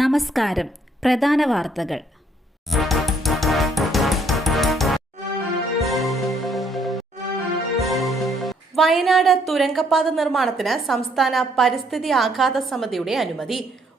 നമസ്കാരം. പ്രധാന വാർത്തകൾ. വയനാട് തുരങ്കപ്പാത നിർമ്മാണത്തിന് സംസ്ഥാന പരിസ്ഥിതി ആഘാത സമിതിയുടെ അനുമതി.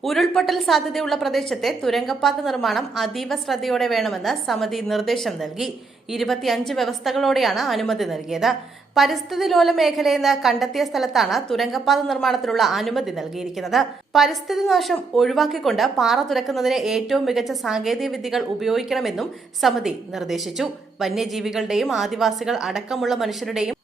ഉരുൾപൊട്ടൽ സാധ്യതയുള്ള പ്രദേശത്തെ തുരങ്കപ്പാത നിർമ്മാണം അതീവ ശ്രദ്ധയോടെ വേണമെന്ന് സമിതി നിർദ്ദേശം നൽകി. ഇരുപത്തിയഞ്ച് വ്യവസ്ഥകളോടെയാണ് അനുമതി നൽകിയത്. പരിസ്ഥിതി ലോല മേഖലയെന്ന് കണ്ടെത്തിയ സ്ഥലത്താണ് തുരങ്കപ്പാത നിർമ്മാണത്തിനുള്ള അനുമതി നൽകിയിരിക്കുന്നത്. പരിസ്ഥിതി നാശം ഒഴിവാക്കിക്കൊണ്ട് പാറ തുരക്കുന്നതിന് ഏറ്റവും മികച്ച സാങ്കേതിക വിദ്യകൾ ഉപയോഗിക്കണമെന്നും സമിതി നിർദ്ദേശിച്ചു. വന്യജീവികളുടെയും ആദിവാസികൾ അടക്കമുള്ള മനുഷ്യരുടെയും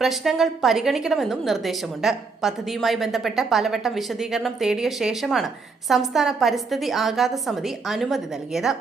പ്രശ്നങ്ങൾ പരിഗണിക്കണമെന്നും നിർദ്ദേശമുണ്ട്. പദ്ധതിയുമായി ബന്ധപ്പെട്ട പലവട്ടം വിശദീകരണം തേടിയ ശേഷമാണ് സംസ്ഥാന പരിസ്ഥിതി ആഘാത സമിതി അനുമതി നൽകിയത്.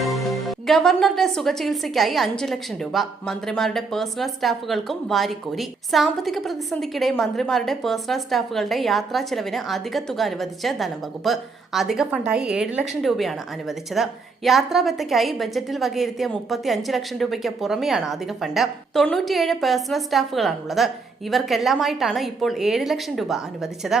ഗവർണറുടെ സുഖചികിത്സയ്ക്കായി അഞ്ചു ലക്ഷം രൂപ. മന്ത്രിമാരുടെ പേഴ്സണൽ സ്റ്റാഫുകൾക്കും വാരിക്കോരി. സാമ്പത്തിക പ്രതിസന്ധിക്കിടെ മന്ത്രിമാരുടെ പേഴ്സണൽ സ്റ്റാഫുകളുടെ യാത്രാ ചെലവിന് അധിക തുക അനുവദിച്ച് ധനവകുപ്പ്. അധിക ഫണ്ടായി ഏഴ് ലക്ഷം രൂപയാണ് അനുവദിച്ചത്. യാത്രാബത്തയ്ക്കായി ബജറ്റിൽ വകയിരുത്തിയ മുപ്പത്തി അഞ്ച് ലക്ഷം രൂപയ്ക്ക് പുറമെയാണ് അധിക ഫണ്ട്. തൊണ്ണൂറ്റിയേഴ് പേഴ്സണൽ സ്റ്റാഫുകളാണുള്ളത്. ഇവർക്കെല്ലാമായിട്ടാണ് ഇപ്പോൾ ഏഴ് ലക്ഷം രൂപ അനുവദിച്ചത്.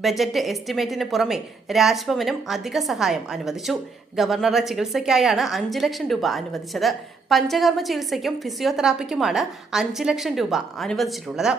ബജറ്റ് എസ്റ്റിമേറ്റിന് പുറമെ രാജ്ഭവനും അധിക സഹായം അനുവദിച്ചു. ഗവർണറുടെ ചികിത്സയ്ക്കായാണ് അഞ്ച് ലക്ഷം രൂപ അനുവദിച്ചത്. പഞ്ചകർമ്മ ചികിത്സയ്ക്കും ഫിസിയോതെറാപ്പിക്കുമാണ് അഞ്ച് ലക്ഷം രൂപ അനുവദിച്ചിട്ടുള്ളത്.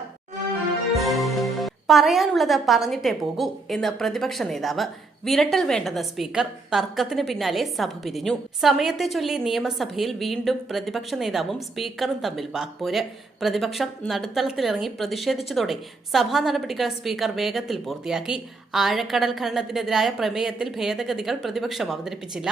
പറയാനുള്ളത് പറഞ്ഞിട്ടേ പോകൂ എന്ന് പ്രതിപക്ഷ നേതാവ് വിരട്ടൽ വേണ്ടെന്ന സ്പീക്കർ തർക്കത്തിന് പിന്നാലെ സഭ പിരിഞ്ഞു. സമയത്തെ ചൊല്ലി നിയമസഭയിൽ വീണ്ടും പ്രതിപക്ഷ നേതാവും സ്പീക്കറും തമ്മിൽ വാക്പോര്. പ്രതിപക്ഷം നടുത്തളത്തിലിറങ്ങി പ്രതിഷേധിച്ചതോടെ സഭാ നടപടികൾ സ്പീക്കർ വേഗത്തിൽ പൂർത്തിയാക്കി. ആഴക്കടൽ ഖനനത്തിനെതിരായ പ്രമേയത്തിൽ ഭേദഗതികൾ പ്രതിപക്ഷം അവതരിപ്പിച്ചില്ല.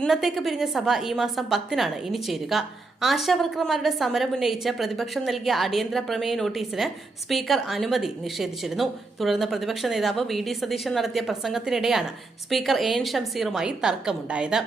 ഇന്നത്തേക്ക് പിരിഞ്ഞ സഭ ഈ മാസം പത്തിനാണ് ഇനി ചേരുക. ആശാവർക്കർമാരുടെ സമരം ഉന്നയിച്ച് പ്രതിപക്ഷം നൽകിയ അടിയന്തര പ്രമേയ നോട്ടീസിന് സ്പീക്കർ അനുമതി നിഷേധിച്ചിരുന്നു. തുടർന്ന് പ്രതിപക്ഷ നേതാവ് വി ഡി സതീശൻ നടത്തിയ പ്രസംഗത്തിനിടെയാണ് സ്പീക്കർ എ എൻ ഷംസീറുമായി തർക്കമുണ്ടായത്.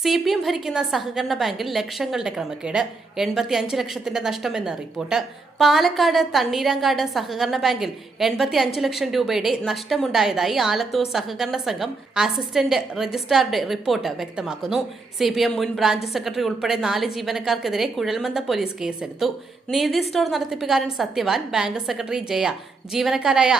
സി പി എം ഭരിക്കുന്ന സഹകരണ ബാങ്കിൽ ലക്ഷങ്ങളുടെ ക്രമക്കേട്. എൺപത്തി അഞ്ച് ലക്ഷത്തിന്റെ നഷ്ടമെന്ന റിപ്പോർട്ട്. പാലക്കാട് തണ്ണീരാങ്കാട് സഹകരണ ബാങ്കിൽ എൺപത്തി അഞ്ച് ലക്ഷം രൂപയുടെ നഷ്ടമുണ്ടായതായി ആലത്തൂർ സഹകരണ സംഘം അസിസ്റ്റന്റ് രജിസ്ട്രാറുടെ റിപ്പോർട്ട് വ്യക്തമാക്കുന്നു. സി പി എം മുൻ ബ്രാഞ്ച് സെക്രട്ടറി ഉൾപ്പെടെ നാല് ജീവനക്കാർക്കെതിരെ കുഴൽമന്ദ പോലീസ് കേസെടുത്തു. നീതി സ്റ്റോർ നടത്തിപ്പുകാരൻ സത്യവാൻ ബാങ്ക് സെക്രട്ടറി ജയ ജീവനക്കാരായ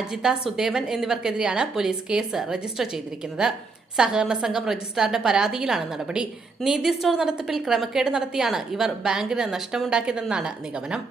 അജിത സുദേവൻ എന്നിവർക്കെതിരെയാണ് പോലീസ് കേസ് രജിസ്റ്റർ ചെയ്തിരിക്കുന്നത്. സഹകരണ സംഘം രജിസ്ട്രാറിന്റെ പരാതിയിലാണ് നടപടി. നീതി സ്റ്റോർ നടത്തിപ്പിൽ ക്രമക്കേട് നടത്തിയാണ് ഇവർ ബാങ്കിന് നഷ്ടമുണ്ടാക്കിയതെന്നാണ് നിഗമനം.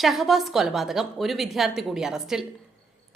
ഷഹബാസ് കൊലപാതകം ഒരു വിദ്യാർത്ഥി കൂടി അറസ്റ്റിൽ.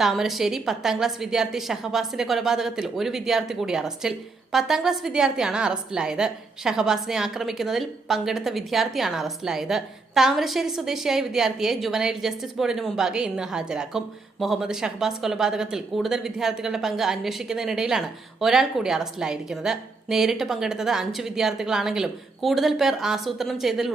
താമരശ്ശേരി പത്താം ക്ലാസ് വിദ്യാർത്ഥി ഷഹബാസിന്റെ കൊലപാതകത്തിൽ ഒരു വിദ്യാർത്ഥി കൂടി അറസ്റ്റിൽ. പത്താം ക്ലാസ് വിദ്യാർത്ഥിയാണ് അറസ്റ്റിലായത്. ഷഹബാസിനെ ആക്രമിക്കുന്നതിൽ പങ്കെടുത്ത വിദ്യാർത്ഥിയാണ് അറസ്റ്റിലായത്. താമരശ്ശേരി സ്വദേശിയായ വിദ്യാർത്ഥിയെ ജുവനൈൽ ജസ്റ്റിസ് ബോർഡിന് മുമ്പാകെ ഇന്ന് ഹാജരാക്കും. മുഹമ്മദ് ഷഹബാസ് കൊലപാതകത്തിൽ കൂടുതൽ വിദ്യാർത്ഥികളുടെ പങ്ക് അന്വേഷിക്കുന്നതിനിടയിലാണ് ഒരാൾ കൂടി അറസ്റ്റിലായിരിക്കുന്നത്. നേരിട്ട് പങ്കെടുത്തത് അഞ്ചു വിദ്യാർത്ഥികളാണെങ്കിലും കൂടുതൽ പേർ ആസൂത്രണം ചെയ്തതിൽ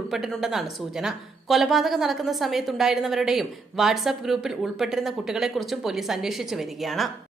ഉൾപ്പെട്ടിട്ടുണ്ടെന്നാണ് സൂചന. കൊലപാതകം നടക്കുന്ന സമയത്തുണ്ടായിരുന്നവരുടെയും വാട്സാപ്പ് ഗ്രൂപ്പിൽ ഉൾപ്പെട്ടിരുന്ന കുട്ടികളെക്കുറിച്ചും പോലീസ് അന്വേഷിച്ചു വരികയാണ്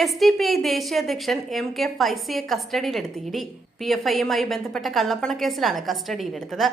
എസ് ഡി പി ഐ ദേശീയ അധ്യക്ഷൻ എം കെ ഫൈസിയെ കസ്റ്റഡിയിലെടുത്ത് ഇ പി എഫ് ഐയുമായി ബന്ധപ്പെട്ട കള്ളപ്പണ കേസിലാണ് കസ്റ്റഡിയിലെടുത്തത്.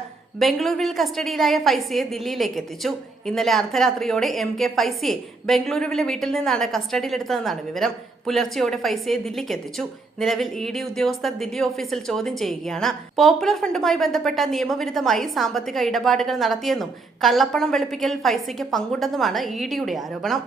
ബംഗളൂരുവിൽ കസ്റ്റഡിയിലായ ഫൈസിയെ ദില്ലിയിലേക്ക് എത്തിച്ചു. ഇന്നലെ അർദ്ധരാത്രിയോടെ എം കെ ഫൈസിയെ ബംഗളൂരുവിലെ വീട്ടിൽ നിന്നാണ് കസ്റ്റഡിയിലെടുത്തതെന്നാണ് വിവരം. പുലർച്ചെയോടെ ഫൈസിയെ ദില്ലിക്ക് എത്തിച്ചു. നിലവിൽ ഇ ഡി ഉദ്യോഗസ്ഥർ ദില്ലി ഓഫീസിൽ ചോദ്യം ചെയ്യുകയാണ്. പോപ്പുലർ ഫണ്ടുമായി ബന്ധപ്പെട്ട നിയമവിരുദ്ധമായി സാമ്പത്തിക ഇടപാടുകൾ നടത്തിയെന്നും കള്ളപ്പണം വെളുപ്പിക്കൽ ഫൈസിക്ക് പങ്കുണ്ടെന്നുമാണ് ഇ ഡിയുടെ ആരോപണം.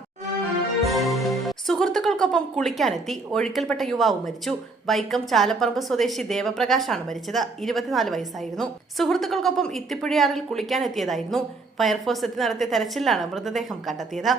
സുഹൃത്തുക്കൾക്കൊപ്പം കുളിക്കാനെത്തി ഒഴുക്കൽപ്പെട്ട യുവാവ് മരിച്ചു. വൈക്കം ചാലപ്പറമ്പ് സ്വദേശി ദേവപ്രകാശാണ് മരിച്ചത്. ഇരുപത്തിനാല് വയസ്സായിരുന്നു. സുഹൃത്തുക്കൾക്കൊപ്പം ഇത്തിപ്പുഴയാറിൽ കുളിക്കാനെത്തിയതായിരുന്നു. ഫയർഫോഴ്സ് എത്തി നടത്തിയ തെരച്ചിലാണ് മൃതദേഹം കണ്ടെത്തിയത്.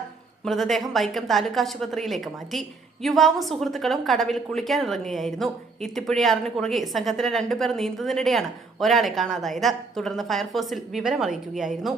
മൃതദേഹം വൈക്കം താലൂക്ക് ആശുപത്രിയിലേക്ക് മാറ്റി. യുവാവും സുഹൃത്തുക്കളും കടവിൽ കുളിക്കാനിറങ്ങുകയായിരുന്നു. ഇത്തിപ്പുഴയാറിന് കുറുകെ സംഘത്തിലെ രണ്ടുപേർ നീന്തുന്നതിനിടെയാണ് ഒരാളെ കാണാതായത്. തുടർന്ന് ഫയർഫോഴ്സിൽ വിവരമറിയിക്കുകയായിരുന്നു.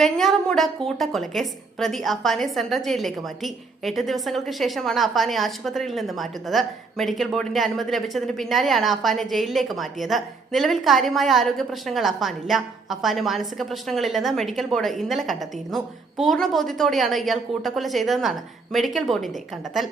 വെഞ്ഞാറമൂട് കൂട്ടക്കൊലക്കേസ് പ്രതി അഫാനെ സെൻട്രൽ ജയിലിലേക്ക് മാറ്റി. എട്ട് ദിവസങ്ങൾക്ക് ശേഷമാണ് അഫാനെ ആശുപത്രിയിൽ നിന്ന് മാറ്റുന്നത്. മെഡിക്കൽ ബോർഡിന്റെ അനുമതി ലഭിച്ചതിന് പിന്നാലെയാണ് അഫാനെ ജയിലിലേക്ക് മാറ്റിയത്. നിലവിൽ കാര്യമായ ആരോഗ്യ പ്രശ്നങ്ങൾ അഫാനില്ല. അഫാന് മാനസിക പ്രശ്നങ്ങളില്ലെന്ന് മെഡിക്കൽ ബോർഡ് ഇന്നലെ കണ്ടെത്തിയിരുന്നു. പൂർണ ബോധ്യത്തോടെയാണ് ഇയാൾ കൂട്ടക്കൊല ചെയ്തതെന്നാണ് മെഡിക്കൽ ബോർഡിന്റെ കണ്ടെത്തൽ.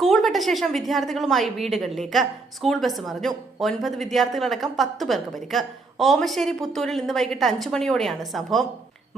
സ്കൂൾ വിട്ട ശേഷം വിദ്യാർത്ഥികളുമായി വീടുകളിലേക്ക് സ്കൂൾ ബസ് മറിഞ്ഞു. ഒൻപത് വിദ്യാർത്ഥികളടക്കം പത്ത് പേർക്ക് പരിക്ക്. ഓമശ്ശേരി പുത്തൂരിൽ ഇന്ന് വൈകിട്ട് അഞ്ചു മണിയോടെയാണ് സംഭവം.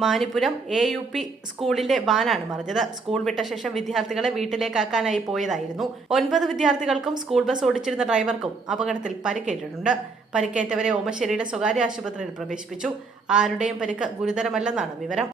മാനിപ്പുരം എ യു പി സ്കൂളിന്റെ വാനാണ് മറിഞ്ഞത്. സ്കൂൾ വിട്ട ശേഷം വിദ്യാർത്ഥികളെ വീട്ടിലേക്കാക്കാനായി പോയതായിരുന്നു. ഒൻപത് വിദ്യാർത്ഥികൾക്കും സ്കൂൾ ബസ് ഓടിച്ചിരുന്ന ഡ്രൈവർക്കും അപകടത്തിൽ പരിക്കേറ്റിട്ടുണ്ട്. പരിക്കേറ്റവരെ ഓമശ്ശേരിയിലെ സ്വകാര്യ ആശുപത്രിയിൽ പ്രവേശിപ്പിച്ചു. ആരുടെയും പരിക്ക് ഗുരുതരമല്ലെന്നാണ് വിവരം.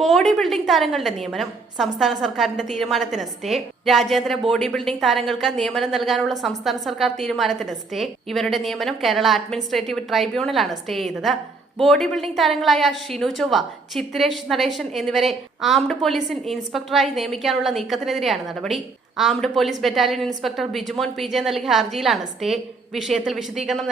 ബോഡി ബിൽഡിംഗ് താരങ്ങളുടെ നിയമനം. സംസ്ഥാന സർക്കാരിന്റെ തീരുമാനത്തിന് സ്റ്റേ. രാജ്യാന്തര ബോഡി ബിൽഡിംഗ് താരങ്ങൾക്ക് നിയമനം നൽകാനുള്ള സംസ്ഥാന സർക്കാർ തീരുമാനത്തിന് സ്റ്റേ. ഇവരുടെ നിയമനം കേരള അഡ്മിനിസ്ട്രേറ്റീവ് ട്രൈബ്യൂണലാണ് സ്റ്റേ ചെയ്തത്. ബോഡി ബിൽഡിംഗ് താരങ്ങളായ ഷിനു ചൊവ്വ ചിത്രേഷ് നടേശൻ എന്നിവരെ ആംഡ് പോലീസിൽ ഇൻസ്പെക്ടറായി നിയമിക്കാനുള്ള നീക്കത്തിനെതിരെയാണ് നടപടി. Armed police battalion inspector Bijumon P J നൽകിയ ഹർജിയിലാണ് സ്റ്റേ. വിഷയത്തിൽ വിശദീകരണം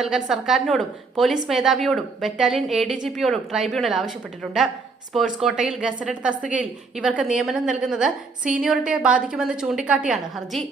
നൽകാൻ സർക്കാരിനോടും പോലീസ് മേധാവിയോടും ബറ്റാലിയൻ എ ഡി ജി പിയോടും ട്രൈബ്യൂണൽ ആവശ്യപ്പെട്ടിട്ടുണ്ട്. സ്പോർട്സ് കോട്ടയിൽ ഗസറ്റഡ് തസ്തികയിൽ ഇവർക്ക് നിയമനം നൽകുന്നത് സീനിയോറിറ്റിയെ ബാധിക്കുമെന്ന് ചൂണ്ടിക്കാട്ടിയാണ് ഹർജി.